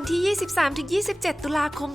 วันที่ 23-27 ตุลาคม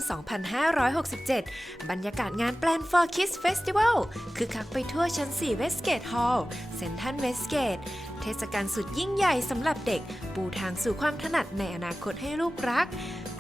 2567 บรรยากาศงาน Plan for Kids Festival คือคักไปทั่วชั้น 4 Westgate Hall เซนทันเวสเกตเทศกาลสุดยิ่งใหญ่สำหรับเด็ก ปูทางสู่ความถนัดในอนาคตให้ลูกรัก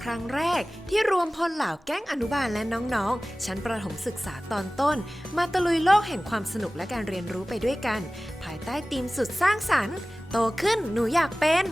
ครั้งแรกที่รวมพลเหล่าแก๊งอนุบาลและน้องๆ ชั้นประถมศึกษาตอนต้น มาตะลุยโลกแห่งความสนุกและการเรียนรู้ไปด้วยกัน ภายใต้ธีมสุดสร้างสรรค์ โตขึ้นหนูอยากเป็น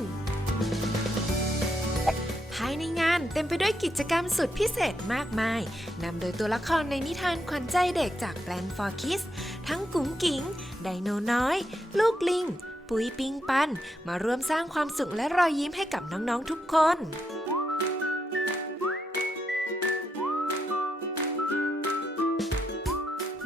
ายในงานเต็มไปด้วยกิจกรรมสุดพิเศษมากมาย นำโดยตัวละครในนิทานขวัญใจเด็กจาก Plan for Kids ทั้งกุ๋งกิ๋ง ไดโนน้อย ลูกลิง ปุยปิงปัน มาร่วมสร้างความสุขและรอยยิ้มให้กับน้องๆทุกคน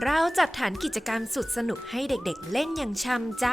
เราจัดฐานกิจกรรมสุดสนุกให้เด็กๆเล่นอย่างช่ำใจ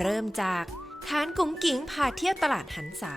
เริ่มจาก ฐานกุ๋งกิ๋งพาเที่ยวตลาดหันษา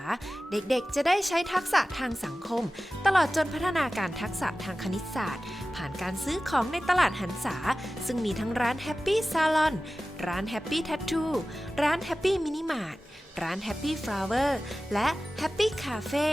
เด็กๆ จะได้ใช้ทักษะทางสังคม ตลอดจนพัฒนาการทักษะทางคณิตศาสตร์ ผ่านการซื้อของในตลาดหันษา ซึ่งมีทั้งร้าน Happy Salon ร้าน Happy Tattoo ร้าน Happy Mini Mart ร้าน Happy Flower และ Happy Cafe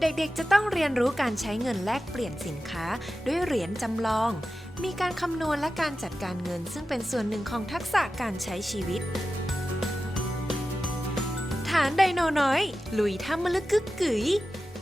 เด็กๆ จะต้องเรียนรู้การใช้เงินแลกเปลี่ยนสินค้าด้วยเหรียญจำลอง มีการคำนวณและการจัดการเงินซึ่งเป็นส่วนหนึ่งของทักษะการใช้ชีวิตานไดโนน้อย ลุยถ้ำมลึกกึกกึ๋ย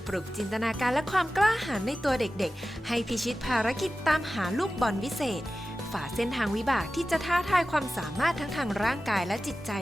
ปลุกจินตนาการและความกล้าหาญในตัวเด็กๆ ให้พิชิตภารกิจตามหาลูกบอลวิเศษ ฝ่าเส้นทางวิบากที่จะท้าทายความสามารถทั้งทางร่างกายและจิตใจ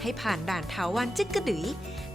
ให้ผ่านด่านเถาวันจึกกระดือย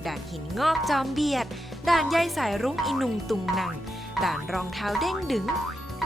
ด่านหินงอกจอมเบียด ด่านใยสายรุ้งอินุงตุงนังด่านรองเท้าเด้งดึง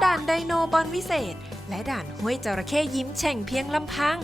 ด่านไดโนบอลวิเศษ และด่านห้วยจระเข้ยิ้มแฉ่งเพียงลำพัง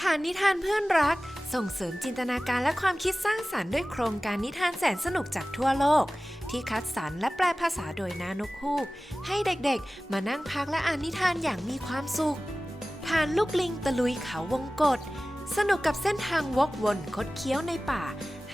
ฐานนิทานเพื่อนรัก ส่งเสริมจินตนาการและความคิดสร้างสารรค์ด้วยโครงการนิทานแสนสนุกจากทั่วโลก ที่คัดสรรและแปลภาษาโดยนานกฮูก ให้เด็กๆ มานั่งพักและอ่านนิทานอย่างมีความสุขฐานลูกลิงตะลุยเขาวงกฏ สนุกกับเส้นทางวกวนคดเคี้ยวในป่า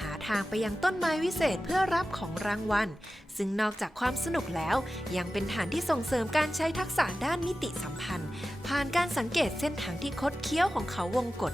หาทางไปยังต้นไม้วิเศษเพื่อรับของรางวัล ซึ่งนอกจากความสนุกแล้ว ยังเป็นฐานที่ส่งเสริมการใช้ทักษะด้านนิติสัมพันธ์ ผ่านการสังเกตเส้นทางที่คดเคี้ยวของเขาวงกฏ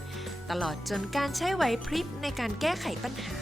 ตลอดจนการใช้ไหวพริบในการแก้ไขปัญหา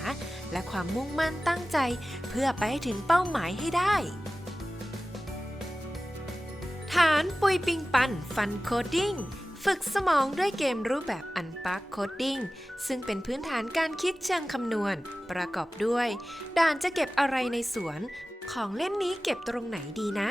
และความมุ่งมั่นตั้งใจ เพื่อไปให้ถึงเป้าหมายให้ได้ ฐานปุยปิงปัน ฟันโคดดิ้ง ฝึกสมองด้วยเกมรูปแบบอันปาร์คโคดดิ้งซึ่งเป็นพื้นฐานการคิดเชิงคำนวณ ประกอบด้วย ด่านจะเก็บอะไรในสวน ของเล่นนี้เก็บตรงไหนดีนะ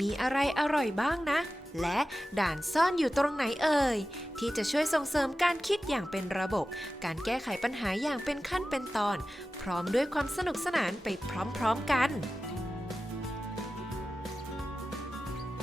มีอะไรอร่อยบ้างนะ และด่านซ่อนอยู่ตรงไหนเอ่ย ที่จะช่วยส่งเสริมการคิดอย่างเป็นระบบ การแก้ไขปัญหาอย่างเป็นขั้นเป็นตอน พร้อมด้วยความสนุกสนานไปพร้อมๆกัน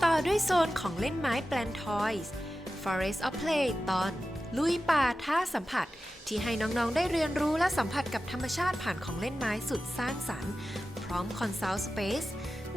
ต่อด้วยโซนของเล่นไม้แปลนทอยส์ Forest of Play ตอน ลุยป่าท่าสัมผัส ที่ให้น้องๆได้เรียนรู้และสัมผัสกับธรรมชาติผ่านของเล่นไม้สุดสร้างสรรค์ พร้อม Consult Space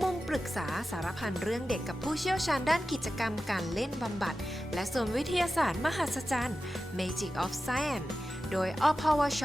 มุมปรึกษาสารพันเรื่องเด็กกับผู้เชี่ยวชาญด้านกิจกรรมการเล่นบำบัด และส่วนวิทยาศาสตร์มหัศจรรย์ Magic of Science โดยอพวช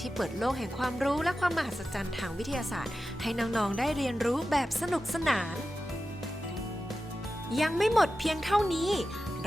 ที่เปิดโลกแห่งความรู้และความมหัศจรรย์ทางวิทยาศาสตร์ ให้น้องๆได้เรียนรู้แบบสนุกสนาน ยังไม่หมดเพียงเท่านี้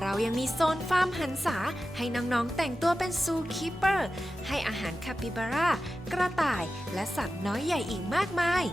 เรายังมีโซนฟาร์มหันษาให้น้องๆ แต่งตัวเป็นซูคีเปอร์ ให้อาหารคาปิบาร่า กระต่าย และสัตว์น้อยใหญ่อีกมากมาย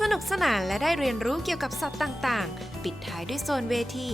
สนุกสนานและได้เรียนรู้เกี่ยวกับสัตว์ต่างๆ ปิดท้ายด้วยโซนเวที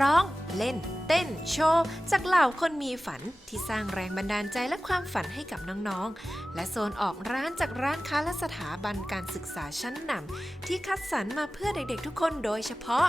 ร้อง เล่น เต้น โชว์ จากเหล่าคนมีฝันที่สร้างแรงบันดาลใจและความฝันให้กับน้องๆ และโซนออกร้านจากร้านค้าและสถาบันการศึกษาชั้นนำที่คัดสรรมาเพื่อเด็กๆทุกคนโดยเฉพาะ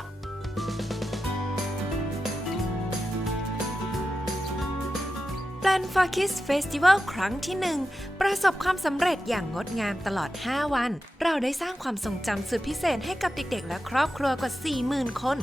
Plan for Kids Festival ครั้งที่ 1 ประสบความสำเร็จอย่างงดงามตลอด 5 วัน เราได้สร้างความทรงจำสุดพิเศษให้กับเด็กๆ และครอบครัวกว่า 40,000 คน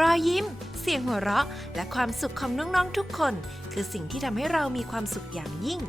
รอยยิ้ม เสียงหัวเราะ และความสุขของน้องๆ ทุกคน คือสิ่งที่ทำให้เรามีความสุขอย่างยิ่ง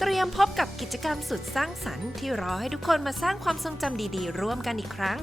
เตรียมพบกับกิจกรรมสุดสร้างสรรค์ที่รอให้ทุกคนมาสร้างความทรงจำดีๆ ร่วมกันอีกครั้ง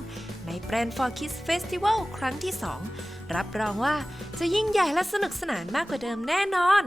ใน Plan for Kids Festival ครั้งที่ 2 รับรองว่าจะยิ่งใหญ่และสนุกสนานมากกว่าเดิมแน่นอน